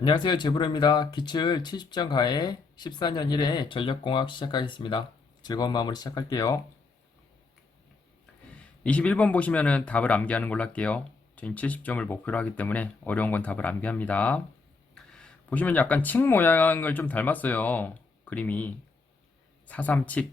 안녕하세요. 제브로입니다. 기출 70점 가해 14년 1회 전력공학 시작하겠습니다. 즐거운 마음으로 시작할게요. 21번 보시면은 답을 암기하는 걸로 할게요. 저희 70점을 목표로 하기 때문에 어려운 건 답을 암기합니다. 보시면 약간 칙 모양을 좀 닮았어요. 그림이 437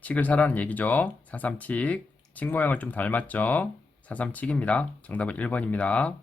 칙을 사라는 얘기죠. 437칙 모양을 좀 닮았죠. 437입니다. 정답은 1번입니다.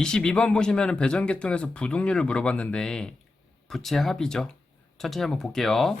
22번 보시면 배전계통에서 부동률을 물어봤는데 부채 합이죠. 천천히 한번 볼게요.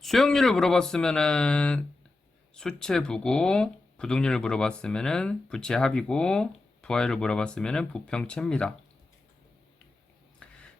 수용률을 물어봤으면은 수채 부고 부동률을 물어봤으면은 부채 합이고 부하율을 물어봤으면은 부평채입니다.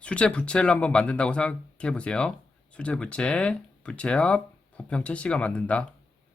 수채 부채를 한번 만든다고 생각해 보세요. 수채 부채 부채합 부평채 씨가 만든다.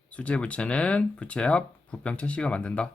수제 부채는 부채합 부평 채 씨가 만든다.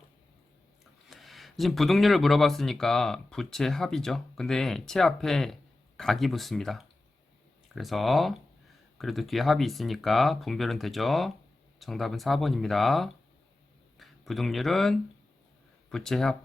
지금 부동률을 물어봤으니까 부채 합이죠. 근데 채 앞에 각이 붙습니다. 그래서 그래도 뒤에 합이 있으니까 분별은 되죠. 정답은 4번입니다. 부동률은 부채합,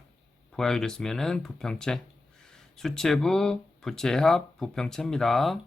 부하율을 쓰면은 부평채, 수채부, 부채합, 부평채입니다.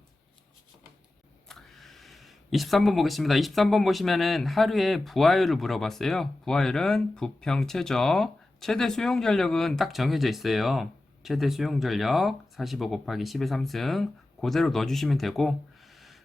23번 보겠습니다. 23번 보시면은 하루에 부하율을 물어봤어요. 부하율은 부평체죠. 최대 수용 전력은 딱 정해져 있어요. 최대 수용 전력 45 곱하기 10의 3승 그대로 넣어주시면 되고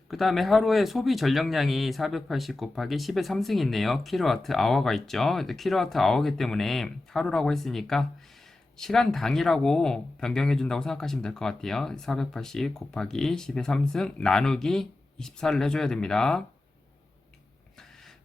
그 다음에 하루에 소비 전력량이 480 곱하기 10의 3승이 있네요. 킬로와트 아워가 있죠. 킬로와트 아워기 때문에 하루라고 했으니까 시간 당이라고 변경해 준다고 생각하시면 될 것 같아요. 480 곱하기 10의 3승 나누기 24를 해줘야 됩니다.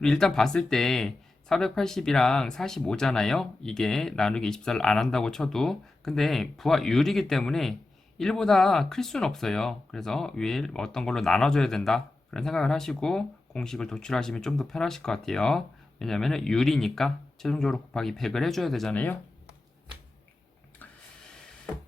일단 봤을 때 480이랑 45잖아요. 이게 나누기 24를 안 한다고 쳐도 근데 부하율이기 때문에 1보다 클 수는 없어요. 그래서 위에 어떤 걸로 나눠줘야 된다. 그런 생각을 하시고 공식을 도출하시면 좀 더 편하실 것 같아요. 왜냐하면 율이니까 최종적으로 곱하기 100을 해줘야 되잖아요.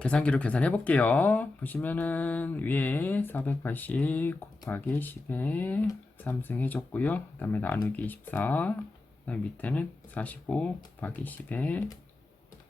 계산기로 계산해 볼게요. 보시면은 위에 480 곱하기 10에 3승 해줬고요. 그 다음에 나누기 24. 그 다음에 밑에는 45 곱하기 10에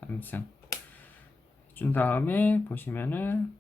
3승. 준 다음에 보시면은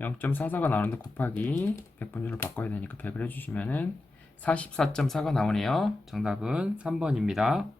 0.44가 나오는데 곱하기 100분율로 바꿔야 되니까 100을 해주시면은 44.4가 나오네요. 정답은 3번입니다.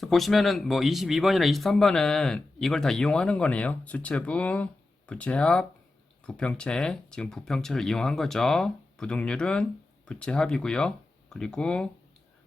그래서 보시면은 뭐 22번이나 23번은 이걸 다 이용하는 거네요. 수채부, 부채합, 부평채. 지금 부평채를 이용한 거죠. 부동률은 부채합이고요. 그리고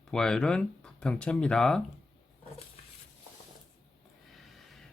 부하율은 부평채입니다.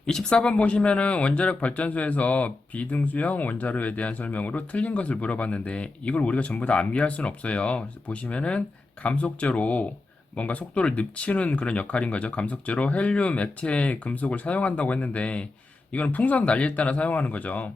24번 보시면은 원자력 발전소에서 비등수형 원자로에 대한 설명으로 틀린 것을 물어봤는데 이걸 우리가 전부 다 암기할 수는 없어요. 보시면은 감속제로 뭔가 속도를 늦추는 그런 역할인 거죠. 감속제로 헬륨, 액체, 금속을 사용한다고 했는데 이건 풍선 날릴 때나 사용하는 거죠.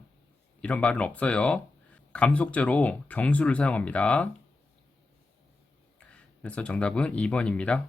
이런 말은 없어요. 감속제로 경수를 사용합니다. 그래서 정답은 2번입니다.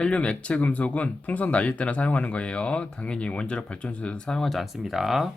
헬륨, 액체, 금속은 풍선 날릴 때나 사용하는 거예요. 당연히 원자력 발전소에서 사용하지 않습니다.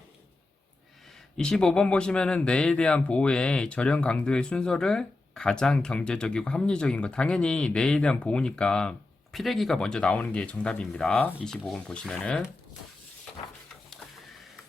25번 보시면은 뇌에 대한 보호의 절연 강도의 순서를 가장 경제적이고 합리적인 거 당연히 뇌에 대한 보호니까 피레기가 먼저 나오는 게 정답입니다. 25번 보시면은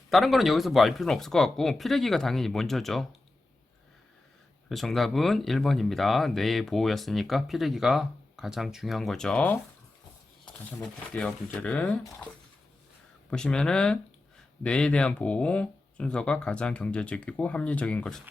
다른 거는 여기서 뭐 알 필요는 없을 것 같고 피레기가 당연히 먼저죠. 정답은 1번입니다. 뇌의 보호였으니까 피레기가 가장 중요한 거죠. 다시 한번 볼게요. 문제를 보시면은 뇌에 대한 보호 순서가 가장 경제적이고 합리적인 거죠.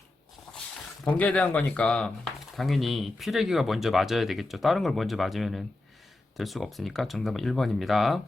번개에 대한 거니까 당연히 피레기가 먼저 맞아야 되겠죠. 다른 걸 먼저 맞으면은 될 수가 없으니까 정답은 1번입니다.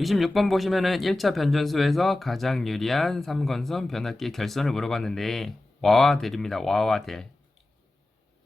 26번 보시면은 1차 변전소에서 가장 유리한 삼건선 변압기 결선을 물어봤는데 와와 델입니다. 와와 델.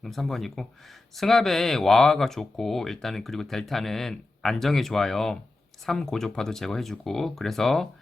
그럼 3번이고 승합의 와와가 좋고 일단은 그리고 델타는 안정이 좋아요. 3고조파도 제거해주고 그래서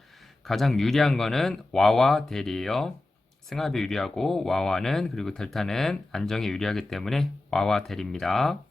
가장 유리한 거는 와와 델이에요. 승합에 유리하고 와와는 그리고 델타는 안정에 유리하기 때문에 와와 델입니다.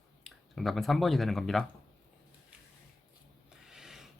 정답은 3번이 되는 겁니다.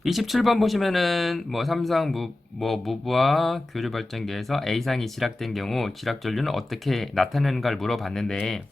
27번 보시면은 뭐 삼상 무, 뭐 무부와 교류 발전기에서 A상이 지락된 경우 지락 전류는 어떻게 나타내는가를 물어봤는데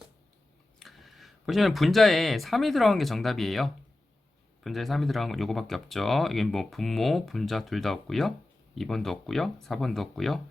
보시면 분자에 3이 들어간 게 정답이에요. 분자에 3이 들어간 건 요거밖에 없죠. 이게 뭐 분모, 분자 둘 다 없고요. 2번도 없고요. 4번도 없고요.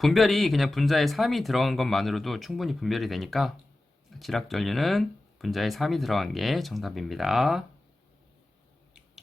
분별이 그냥 분자에 3이 들어간 것만으로도 충분히 분별이 되니까 지락 전류는 분자에 3이 들어간 게 정답입니다.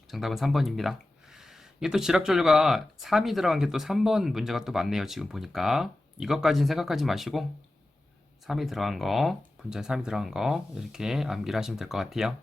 정답은 3번입니다. 이게 또 지락 전류가 3이 들어간 게 또 3번 문제가 또 많네요. 지금 보니까 이것까지는 생각하지 마시고 3이 들어간 거, 분자에 3이 들어간 거 이렇게 암기를 하시면 될 것 같아요.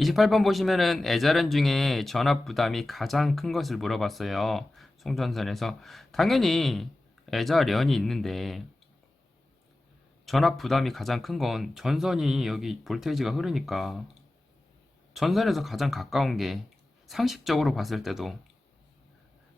28번 보시면은 애자련 중에 전압 부담이 가장 큰 것을 물어봤어요. 송전선에서 당연히 애자련이 있는데 전압 부담이 가장 큰 건 전선이 여기 볼테이지가 흐르니까 전선에서 가장 가까운 게 상식적으로 봤을 때도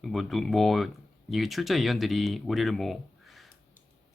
뭐, 누- 뭐, 이 출제 위원들이 우리를 뭐,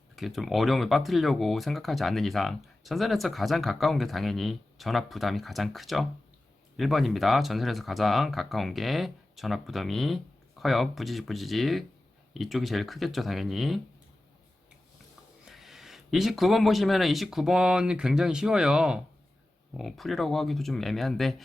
이렇게 좀 어려움을 빠뜨리려고 생각하지 않는 이상, 전선에서 가장 가까운 게 당연히 전압 부담이 가장 크죠. 1번입니다. 전선에서 가장 가까운 게 전압 부담이 커요. 부지직 부지직. 이쪽이 제일 크겠죠, 당연히. 29번 보시면은 29번 굉장히 쉬워요. 뭐 풀이라고 하기도 좀 애매한데,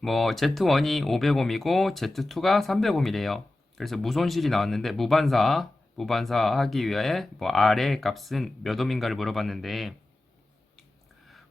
뭐 Z1이 500옴이고 Z2가 300옴이래요. 그래서 무손실이 나왔는데 무반사 무반사 하기 위해 뭐 R의 값은 몇 옴인가를 물어봤는데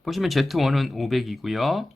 보시면 Z1은 500이고요.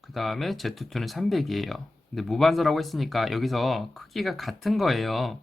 그 다음에 Z2는 300이에요. 근데 무반사라고 했으니까 여기서 크기가 같은 거예요.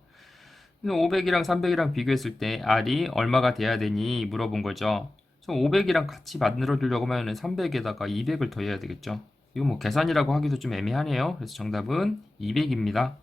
500이랑 300이랑 비교했을 때 R이 얼마가 돼야 되니 물어본 거죠. 500이랑 같이 만들어 주려고 하면 300에다가 200을 더해야 되겠죠. 이거 뭐 계산이라고 하기도 좀 애매하네요. 그래서 정답은 200입니다.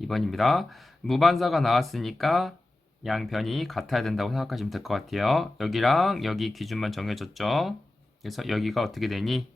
2번입니다. 무반사가 나왔으니까 양변이 같아야 된다고 생각하시면 될 것 같아요. 여기랑 여기 기준만 정해졌죠. 그래서 여기가 어떻게 되니?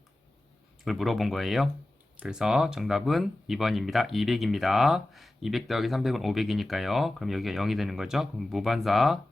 이걸 물어본 거예요. 그래서 정답은 2번입니다. 200입니다. 200 더하기 300은 500이니까요. 그럼 여기가 0이 되는 거죠. 그럼 무반사,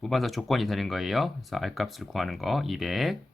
무반사 조건이 되는 거예요. 그래서 R 값을 구하는 거 200.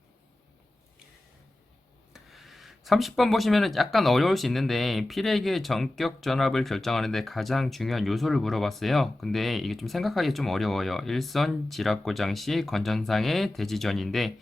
30번 보시면은 약간 어려울 수 있는데 필액의 전격 전압을 결정하는데 가장 중요한 요소를 물어봤어요. 근데 이게 좀 생각하기 좀 어려워요. 일선 지락 고장 시 건전상의 대지전인데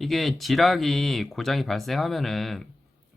이게 지락이 고장이 발생하면은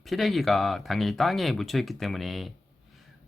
필액이가 당연히 땅에 묻혀 있기 때문에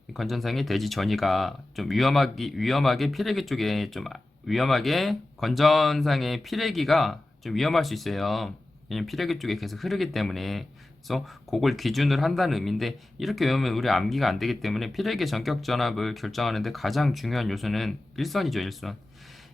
이 건전상의 대지 전이가 좀 위험하기 위험하게 필액이 쪽에 좀 위험하게 건전상의 필액이가 좀 위험할 수 있어요. 왜냐면 필액이 쪽에 계속 흐르기 때문에 그래서 그걸 기준으로 한다는 의미인데 이렇게 외우면 우리 암기가 안 되기 때문에 필액의 전격 전압을 결정하는데 가장 중요한 요소는 일선이죠, 일선.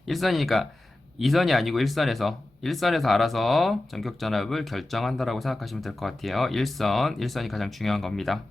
일선이니까 2선이 아니고 1선에서 1선에서 알아서 전격 전압을 결정한다라고 생각하시면 될 것 같아요. 1선, 1선이 가장 중요한 겁니다.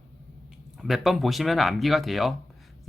몇 번 보시면 암기가 돼요.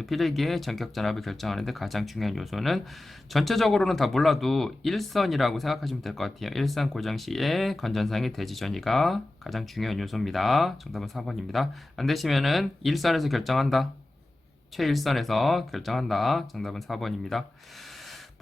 필액의 전격 전압을 결정하는데 가장 중요한 요소는 전체적으로는 다 몰라도 일선이라고 생각하시면 될 것 같아요. 일선 고정 시에 건전상의 대지 전이가 가장 중요한 요소입니다. 정답은 4번입니다. 안 되시면은 일선에서 결정한다. 최일선에서 결정한다. 정답은 4번입니다.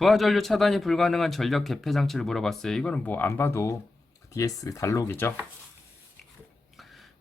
부하 전류 차단이 불가능한 전력 개폐 장치를 물어봤어요. 이거는 뭐 안 봐도 DS 달록이죠.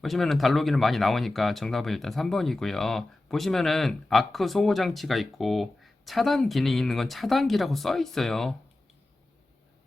보시면은 달록이는 많이 나오니까 정답은 일단 3번이고요. 보시면은 아크 소호 장치가 있고 차단 기능이 있는 건 차단기라고 써 있어요.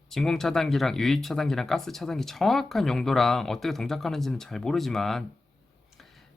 진공 차단기랑 유입 차단기랑 가스 차단기 정확한 용도랑 어떻게 동작하는지는 잘 모르지만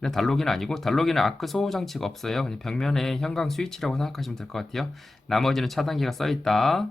근데 달록이는 아니고 달록이는 아크 소호 장치가 없어요. 그냥 벽면에 현강 스위치라고 생각하시면 될 것 같아요. 나머지는 차단기가 써 있다.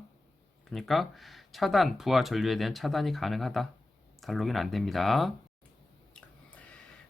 그러니까 차단 부하 전류에 대한 차단이 가능하다. 달록이는 안 됩니다.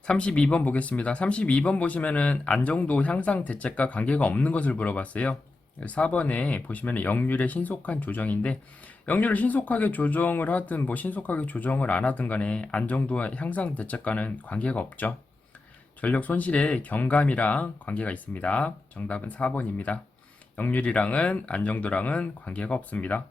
32번 보겠습니다. 32번 보시면은 안정도 향상 대책과 관계가 없는 것을 물어봤어요. 4번에 보시면은 역률의 신속한 조정인데 역률을 신속하게 조정을 하든 뭐 신속하게 조정을 안 하든 간에 안정도와 향상 대책과는 관계가 없죠. 전력 손실의 경감이랑 관계가 있습니다. 정답은 4번입니다. 역률이랑은 안정도랑은 관계가 없습니다.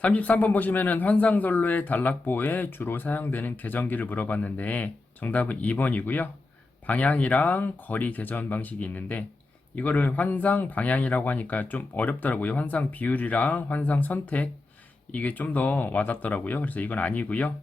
33번 보시면은 환상선로의 단락보에 주로 사용되는 계전기를 물어봤는데 정답은 2번이고요. 방향이랑 거리 계전 방식이 있는데 이거를 환상 방향이라고 하니까 좀 어렵더라고요. 환상 비율이랑 환상 선택 이게 좀 더 와닿더라고요. 그래서 이건 아니고요.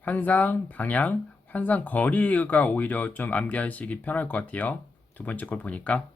환상 방향, 환상 거리가 오히려 좀 암기하시기 편할 것 같아요. 두 번째 걸 보니까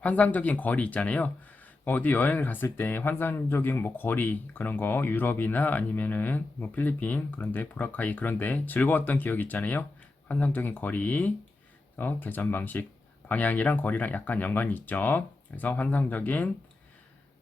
환상적인 거리 있잖아요. 어디 여행을 갔을 때 환상적인 뭐 거리 그런 거 유럽이나 아니면은 뭐 필리핀 그런데 보라카이 그런데 즐거웠던 기억이 있잖아요. 환상적인 거리, 그래서 개전 방식, 방향이랑 거리랑 약간 연관이 있죠. 그래서 환상적인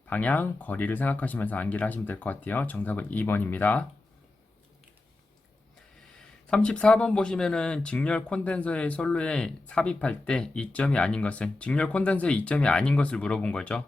방향, 거리를 생각하시면서 암기를 하시면 될 것 같아요. 정답은 2번입니다. 34번 보시면은 직렬 콘덴서의 선로에 삽입할 때 이점이 아닌 것은 직렬 콘덴서의 이점이 아닌 것을 물어본 거죠.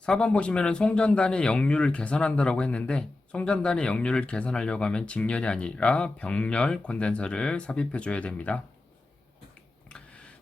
4번 보시면은 송전단의 역류를 개선한다라고 했는데 송전단의 역류를 개선하려고 하면 직렬이 아니라 병렬 콘덴서를 삽입해 줘야 됩니다.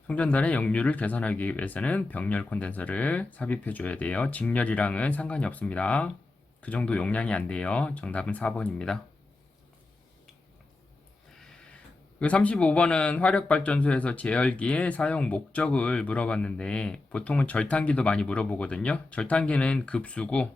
송전단의 역류를 개선하기 위해서는 병렬 콘덴서를 삽입해 줘야 돼요. 직렬이랑은 상관이 없습니다. 그 정도 용량이 안 돼요. 정답은 4번입니다. 35번은 화력발전소에서 제열기의 사용 목적을 물어봤는데 보통은 절탄기도 많이 물어보거든요. 절탄기는 급수고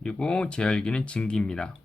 그리고 제열기는 증기입니다.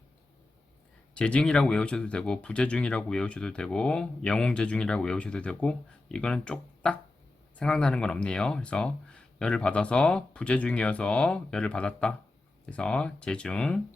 재증이라고 외우셔도 되고 부재중이라고 외우셔도 되고 영웅재중이라고 외우셔도 되고 이거는 쪽딱 생각나는 건 없네요. 그래서 열을 받아서 부재중이어서 열을 받았다. 그래서 재중,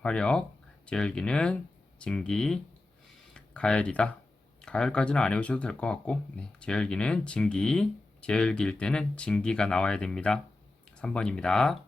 화력, 제열기는 증기, 가열이다. 가열까지는 안 외우셔도 될 것 같고 네, 제열기는 증기, 제열기일 때는 증기가 나와야 됩니다. 3번입니다.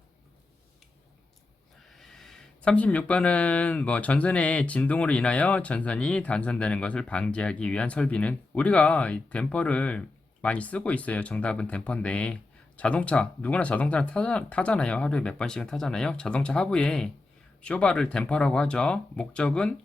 36번은 뭐 전선의 진동으로 인하여 전선이 단선되는 것을 방지하기 위한 설비는 우리가 이 댐퍼를 많이 쓰고 있어요. 정답은 댐퍼인데 자동차 누구나 자동차를 타자, 타잖아요. 하루에 몇 번씩은 타잖아요. 자동차 하부에 쇼바를 댐퍼라고 하죠. 목적은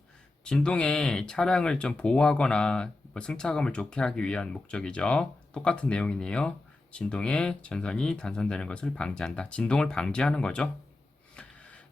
진동에 차량을 좀 보호하거나 뭐 승차감을 좋게 하기 위한 목적이죠. 똑같은 내용이네요. 진동에 전선이 단선되는 것을 방지한다. 진동을 방지하는 거죠.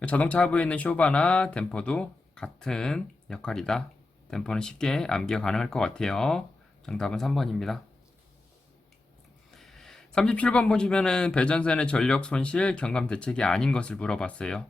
자동차 하부에 있는 쇼바나 댐퍼도 같은 역할이다. 댐퍼는 쉽게 암기가 가능할 것 같아요. 정답은 3번입니다. 37번 보시면은 배전선의 전력 손실 경감 대책이 아닌 것을 물어봤어요.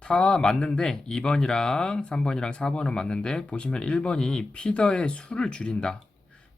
다 맞는데 2번이랑 3번이랑 4번은 맞는데 보시면 1번이 피더의 수를 줄인다.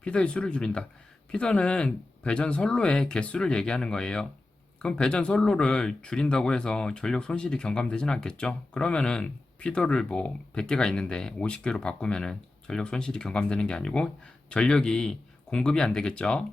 피더의 수를 줄인다. 피더는 배전 선로의 개수를 얘기하는 거예요. 그럼 배전 선로를 줄인다고 해서 전력 손실이 경감되진 않겠죠? 그러면은 피더를 뭐 100개가 있는데 50개로 바꾸면은 전력 손실이 경감되는 게 아니고 전력이 공급이 안 되겠죠?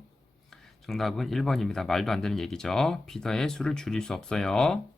정답은 1번입니다. 말도 안 되는 얘기죠. 피더의 수를 줄일 수 없어요.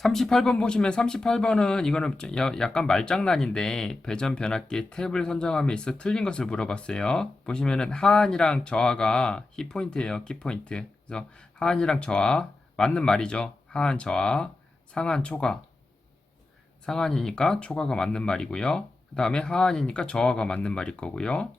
38번 보시면 38번은 이거는 약간 말장난인데 배전 변압기 탭을 선정함에 있어 틀린 것을 물어봤어요. 보시면은 하한이랑 저하가 키포인트예요. 키포인트. 그래서 하한이랑 저하 맞는 말이죠. 하한 저하 상한 초과 상한이니까 초과가 맞는 말이고요. 그 다음에 하한이니까 저하가 맞는 말일 거고요.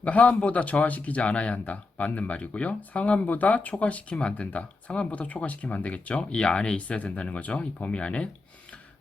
그러니까 하한보다 저하시키지 않아야 한다. 맞는 말이고요. 상한보다 초과시키면 안 된다. 상한보다 초과시키면 안 되겠죠. 이 안에 있어야 된다는 거죠. 이 범위 안에.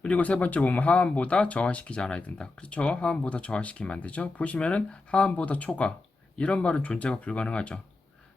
그리고 세 번째 보면 하한보다 저하시키지 않아야 된다. 그렇죠. 하한보다 저하시키면 안 되죠. 보시면은 하한보다 초과. 이런 말은 존재가 불가능하죠.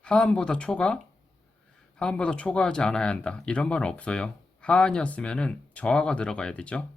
하한보다 초과? 하한보다 초과하지 않아야 한다. 이런 말은 없어요. 하한이었으면은 저하가 들어가야 되죠.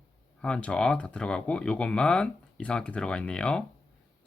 하한 저하 다 들어가고 요것만 이상하게 들어가 있네요.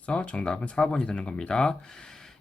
그래서 정답은 4번이 되는 겁니다.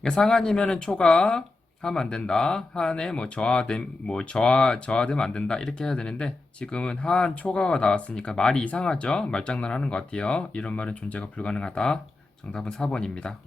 상한이면은 초가 하면 안 된다. 하한에 뭐 저하됨, 뭐 저하, 저하되면 안 된다. 이렇게 해야 되는데 지금은 하한 초과가 나왔으니까 말이 이상하죠? 말장난 하는 것 같아요. 이런 말은 존재가 불가능하다. 정답은 4번입니다.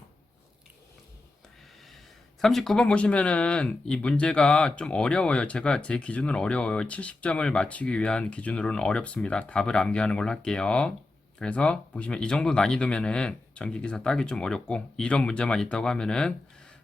39번 보시면은 이 문제가 좀 어려워요. 제가 제 기준으로 어려워요. 70점을 맞추기 위한 기준으로는 어렵습니다. 답을 암기하는 걸로 할게요. 그래서 보시면 이 정도 난이도면은 전기기사 따기 좀 어렵고 이런 문제만 있다고 하면은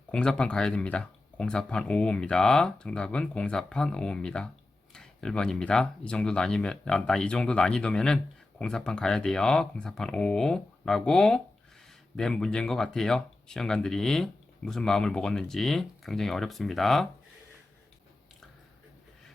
공사판 가야 됩니다. 공사판 5호입니다. 정답은 공사판 5호입니다. 1번입니다. 이 정도 난이면 아, 이 정도 난이도면은 공사판 가야 돼요. 공사판 5라고 낸 문제인 것 같아요. 시험관들이 무슨 마음을 먹었는지 굉장히 어렵습니다.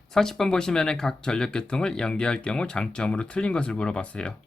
40번 보시면은 각 전력계통을 연계할 경우 장점으로 틀린 것을 물어봤어요.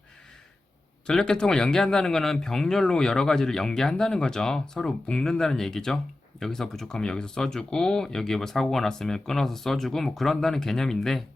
전력계통을 연계한다는 것은 병렬로 여러 가지를 연계한다는 거죠. 서로 묶는다는 얘기죠. 여기서 부족하면 여기서 써주고 여기에 뭐 사고가 났으면 끊어서 써주고 뭐 그런다는 개념인데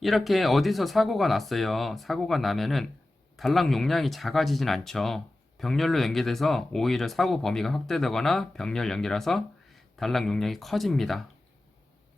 이렇게 어디서 사고가 났어요. 사고가 나면은 단락 용량이 작아지진 않죠. 병렬로 연계돼서 오히려 사고 범위가 확대되거나 병렬 연계라서 단락 용량이 커집니다.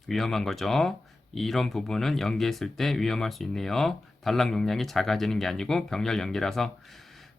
위험한 거죠. 이런 부분은 연계했을 때 위험할 수 있네요. 단락 용량이 작아지는 게 아니고 병렬 연계라서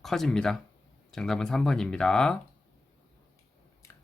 커집니다. 정답은 3번입니다.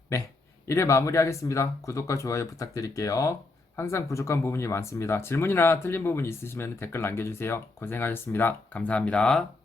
네. 1회 마무리하겠습니다. 구독과 좋아요 부탁드릴게요. 항상 부족한 부분이 많습니다. 질문이나 틀린 부분 있으시면 댓글 남겨주세요. 고생하셨습니다. 감사합니다.